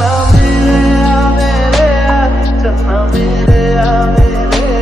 love.